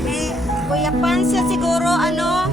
May Kuya Pansa siguro ano,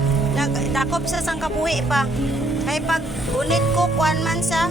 dakop sa sangkabuhi pa. Kay pag unit ko, kuan man sa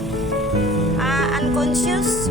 ah, unconscious.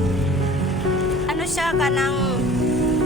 Ano siya kanang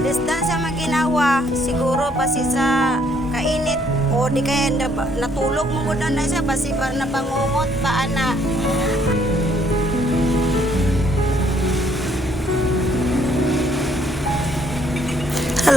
distansya man ginawa, siguro basi sa kainit o di kaya na- natulog mo na siya basi pa napangungot pa ana.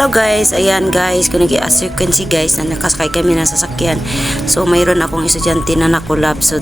Hello guys, ayan guys, kung nag as you can see guys, na nakasakay kami ng sasakyan. So mayroon akong estudyante na nakulap. So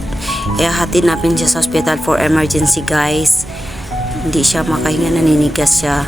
ihahatid namin siya sa hospital for emergency guys. Hindi siya makahinga, naninigas siya.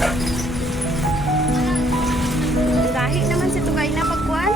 Dahil naman sa tugay na pagkuhan.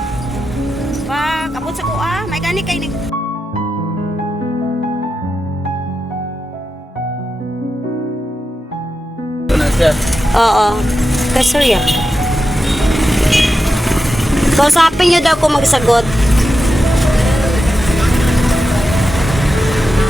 Pag abot sa kuha, may gani kay nag... Ito na siya. Oo. Kasurya. Kausapin niyo daw kung magsagot.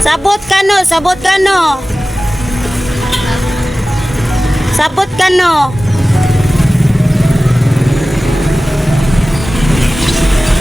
Sabot ka no, sabot ka no. Sabot ka no.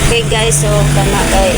Okay guys, so kana kay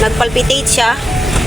nagpalpitate siya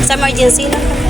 sa emergency lang.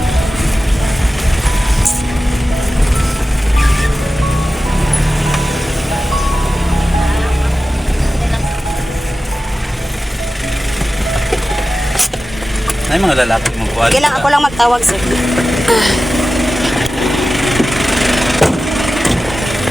Ay, mga lalaki magkuhan. Kailangan ako lang magtawag sir.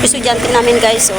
Estudyante namin guys, so.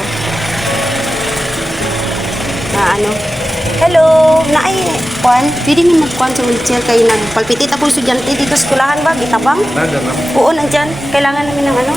Na ano. Hello! Naay, Kwan. Pwede ni magkwan sa wheelchair kay nagpalpitit ako estudyante dito sa skulahan ba? Gitabang? Nada na. Oo, nandyan. Kailangan namin ng ano?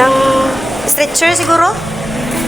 Ng stretcher siguro?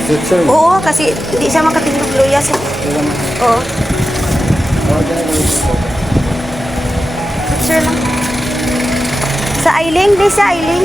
Sir, Oo, kasi hindi siya makatindog luya. So. Oo. Stretcher lang. Sa Ailing? Di sa Ailing.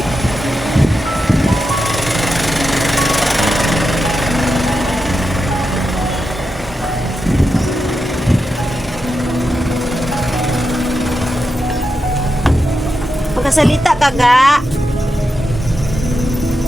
Magkasalita ka ga.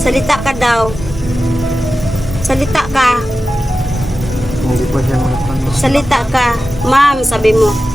Salita ka daw. Salita ka. Hindi po siya. Salita ka. Ma'am, sabi mo.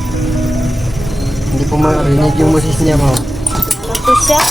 Hindi po marinig yung boses niya, ma'am. Ano siya?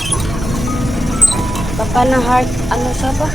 Baka na heart, ano siya ba?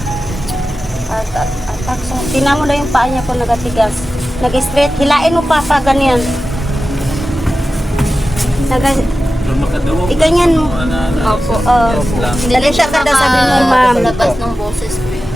Heart at- attack siya. Tingnan mo na yung paa niya kung nagatigas. Nag-straight. Hilain mo pa pa ganyan. Nag. Iganyan mo. Opo. Uh, lang. salita ka daw sabi mo, ma'am. Labas ng boses ko yun.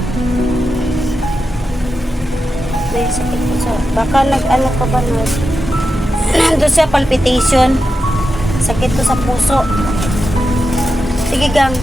May sakit po siya. Baka nag-ano ka ba na? Nandun siya, palpitation. Sakit to sa puso. Sige, gang.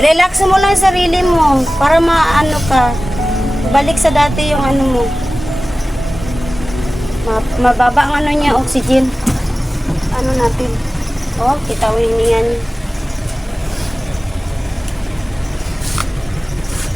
Relax mo lang sarili mo para maano ka. Balik sa dati yung ano mo. Ma- mababa ang ano niya, oxygen. Ano natin? Oh, kita niyan.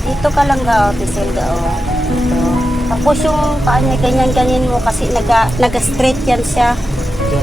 Dito ka lang ga, Tiselda, oh. Dito. Tapos yung paa niya, ganyan-ganyan mo kasi naga, naga-straight yan siya.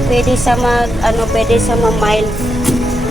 Pwede sa mag, ano, pwede sa ma-mild.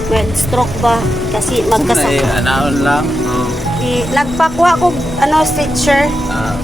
Mild stroke ba? Kasi Na, eh, magkasakit. anaon lang. Oh. Eh, nagpakuha ko, ano, stretcher. Ah,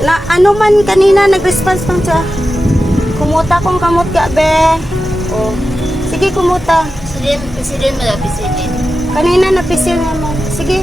Na, ano man kanina, nag-response man siya. Kumuta kong kamot ka, be. Oh. Sige, kumuta. Pisilin, pisilin mo lang, pisilin. Kanina napisil naman. Sige.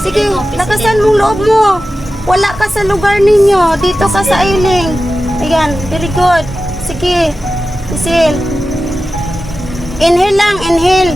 Sige, lakasan mong loob mo. Wala ka sa lugar ninyo. Dito ka sa Ailing. Ayan, very good. Sige. Pisil. Inhale lang, inhale.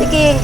Sige.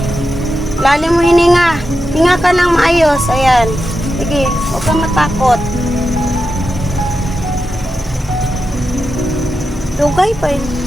Lalim mo hininga. Hinga ka ng maayos. Ayan. Sige, huwag kang matakot. Dugay pa yun.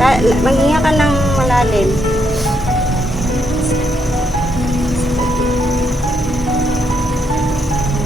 Maghinga ka ng malalim.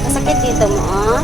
Masakit dito mo, ah?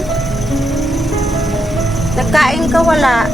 Nagkain ka wala.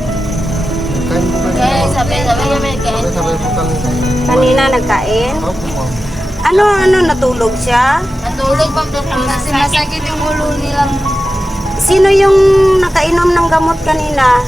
Kain po kayo. Kaya sabi, sabi po kami kayo. Kanina nagkain. Opo, ma'am. Ano, ano, natulog siya? natulog doon kasi masakit yung ulo nila. sino yung nakainom ng gamot kanina?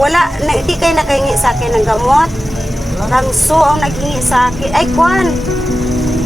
Wala, na, di kayo nakahingi sa akin ng gamot. Rangso ang naghingi sa akin. Ay, Kwan.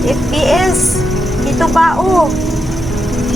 FPS. Ito ba, oh.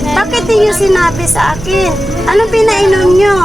Bakit di nyo sinabi sa akin? Ano pinainom nyo?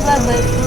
Babay ko.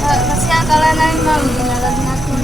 Ah, Kasi akala namin ma'am, ginalag natin.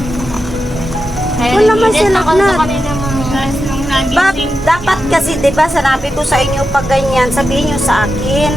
Kaya Wala man nag-edit siya ako lagnat. sa kanina ma'am. Tapos nung Ba, nagising, dapat kasi, di ba, sanabi ko sa inyo pag ganyan, sabihin nyo sa akin.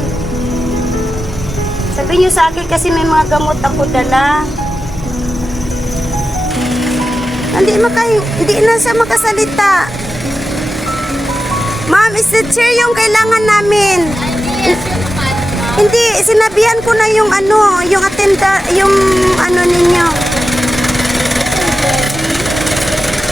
Sabihin nyo sa akin kasi may mga gamot ako dala. Hindi, maka, hindi na siya makasalita. Ma'am, is the chair yung kailangan namin. Hindi, sinabihan ko na yung ano, yung attenda, yung ano ninyo.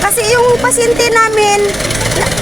Kasi yung pasyente namin, na-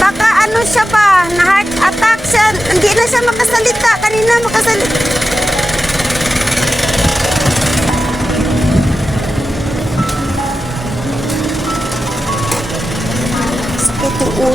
baka ano siya ba, na heart attack siya, hindi na siya makasalita, kanina makasalita.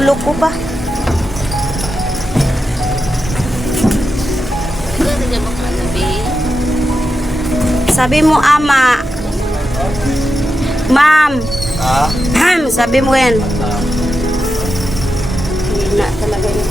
Ulo ko nabi. Sabi mo, ama. Ma'am. Ah? Sabi mo yan. Na talaga yun.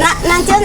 Na, nandyan.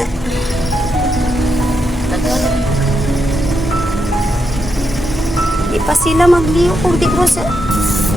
Di pa sila magliyo kung di ko sa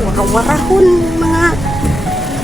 warawarahon mga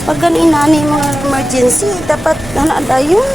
pag inani mga emergency dapat na dayon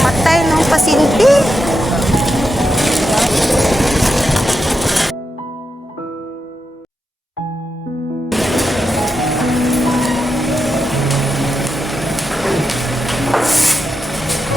matay ng pasyente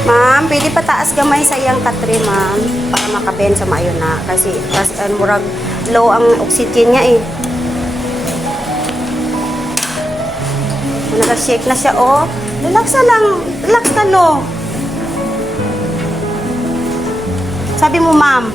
Ma'am, pwede pa taas gamay sa iyang katre, ma'am, para makaben sa mayo na. Kasi, kasi uh, murag low ang oxygen niya eh. Nag-shake na siya, oh. Relax na lang. Relax ka, no. Sabi mo, ma'am,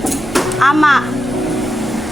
ama.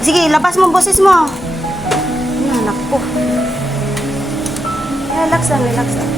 Sige, labas mo boses mo. Ano, anak ko. Relax lang, relax lang.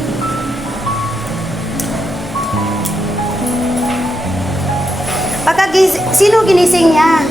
Pagkagis, sino ginising niya?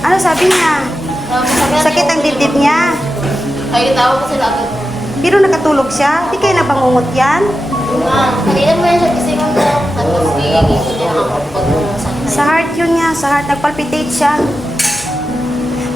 Ano sabi niya? Sakit ang dibdib niya. Ay, tawag ko sila agad. Pero nakatulog siya. Di kayo nabangungot yan. Kanina mo yan siya gisingan ko. Tapos ako pag sakit. Sa heart yun niya. Sa heart. Nagpalpitate siya.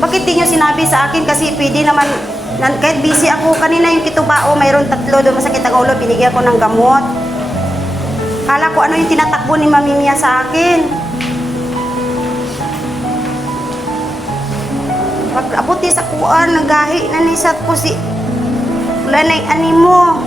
Bakit di niyo sinabi sa akin? Kasi pwede naman, nan, kahit busy ako, kanina yung kitubao, mayroon tatlo doon masakit ang ulo, binigyan ko ng gamot. Kala ko ano yung tinatakbo ni Mami Mia sa akin. Pag abuti sa kuan, nagahi na ni sa ko si wala na yung animo.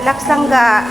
Relax lang ga.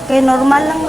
Okay, normal lang.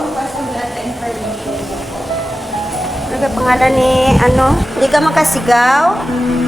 Ano ka pangalan ni ano? Hindi ka makasigaw?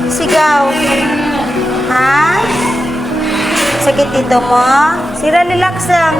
Sigaw. Ha? Sakit dito mo? Sira, relax lang.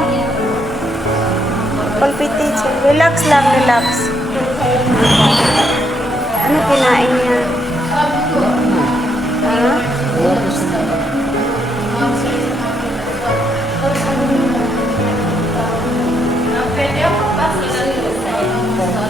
Palpitate. Relax lang, relax. Ano kinain niya? Ha?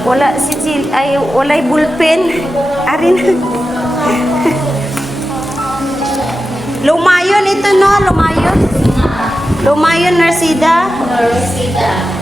Wala si Jill, ay walay bullpen. Arin. Lumayon ito no, lumayon. Lumayon Narcida. Rosita.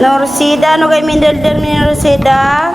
Narcida, ano kay Mindaldal ni Narcida?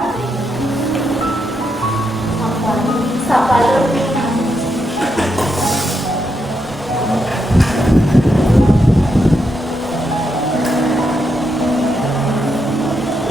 Sa palo.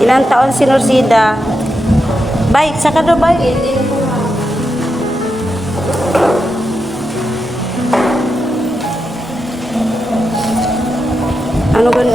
Ilang taon si Narcida? Bike, saka do bike.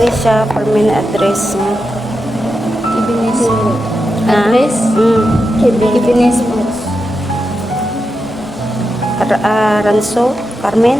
Po, ganun siya, permanent address niya? Address? Mm. Kibines po. Ar- ah, Ranso, Carmen.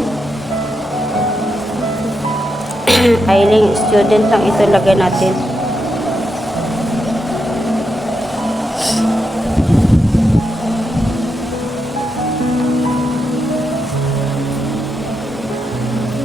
Ailing, student lang ito lagay natin.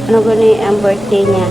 Ano gani ang birthday niya?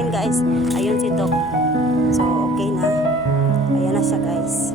Namin guys. Ayun si Doc. So, okay na. Ayan na siya guys.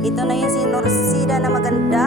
Ito na yung si Norsida na maganda.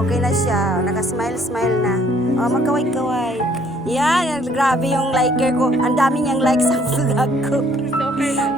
Okay na siya. Naka-smile-smile na. Oh, magkaway-kaway. Yan, grabe yung liker ko. Ang dami niyang likes sa vlog ko.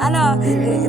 ano,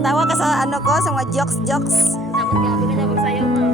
tawa ka sa ano ko, sa mga jokes-jokes. Dapat gabi ka dapat sa'yo mo.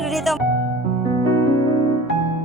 ano dito?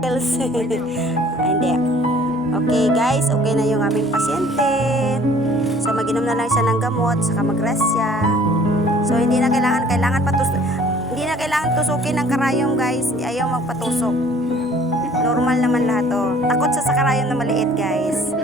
Ay, hindi. Okay guys, okay na yung aming pasyente. So maginom na lang siya ng gamot, saka mag-rest siya. So hindi na kailangan, kailangan patus hindi na kailangan tusukin ng karayom guys. Ayaw magpatusok. Normal naman lahat to. Takot siya sa karayom na maliit guys.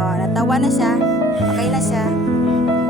Oh, natawa na siya. Okay na siya.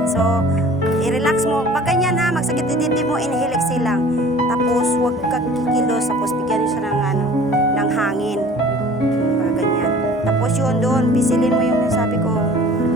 So, i-relax mo. Pag ganyan ha, magsakit yung dibdib mo, inhale exhale lang. Tapos, huwag ka kikilos. Tapos, bigyan niyo siya ng, ano, ng hangin. Mga ganyan. Tapos yun, doon, pisilin mo yung sabi ko.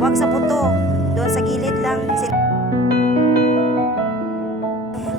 Huwag sa buto. Doon sa gilid lang. Sil-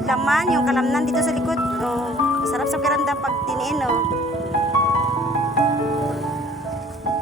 Laman, yung kalamnan dito sa likod. Oh, sarap sa kiramdam pag tiniin, oh.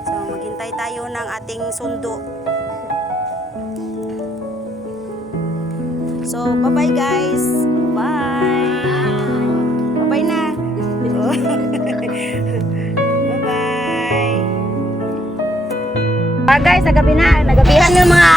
So, maghintay tayo ng ating sundo. So, bye-bye guys. Bye. Guys, nagabi na. Nagabihan yung mga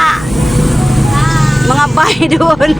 mga bye doon.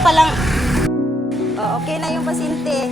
Pa lang. Oh, okay na yung pasyente.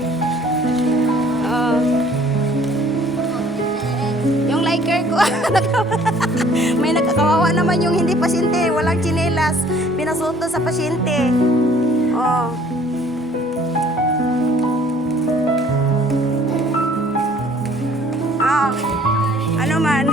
Ah. yung liker ko. May nakakawawa naman yung hindi pasyente. Walang chinelas. Pinasuot doon sa pasyente. Oh. Ah, ano man.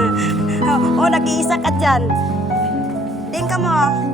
oh, nag-iisa ka dyan. Din ka mo.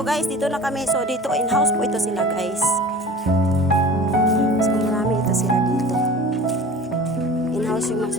So guys, dito na kami. So dito in-house po ito sila guys. So marami ito sila dito. In-house yung mas...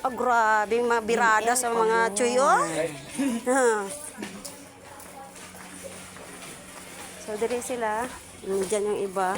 Oh, grabe mga birada sa mga chuyo. Ha. so dito sila. Diyan yung iba.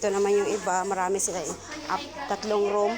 Ito naman yung iba, marami sila eh. Up, tatlong room.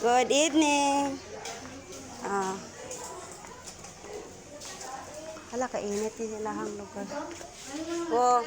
Good evening. Ah. Hala, kainit yung ilahang lugar. Oh.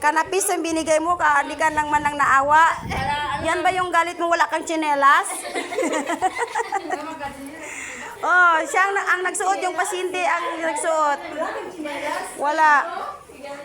Kanapis ang binigay mo, ka, di ka lang man lang naawa. Yan ba yung galit mo wala kang tsinelas? oh, siya ang, ang nagsuot yung pasyente ang nagsuot. Wala.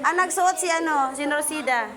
Ang nagsuot si ano, si Rosida.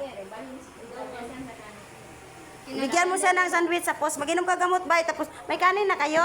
Bigyan mo siya ng sandwich tapos mag-inom ka gamot, bye. Tapos may kanin na kayo?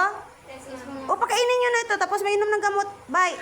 O pakainin nyo na ito tapos may inom ng gamot, bye.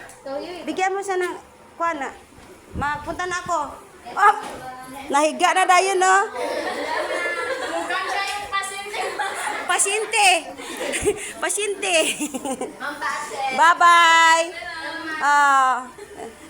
Bigyan mo siya ng kuha na. Magpunta na ako. Oh, nahiga na dayon no? Pasyente. Pasyente. Bye-bye. Ah,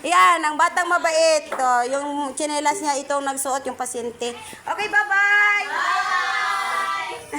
Yan, ang batang mabait. Oh, yung chinelas niya itong nagsuot yung pasyente. Okay, bye-bye. Bye.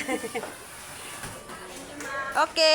okay.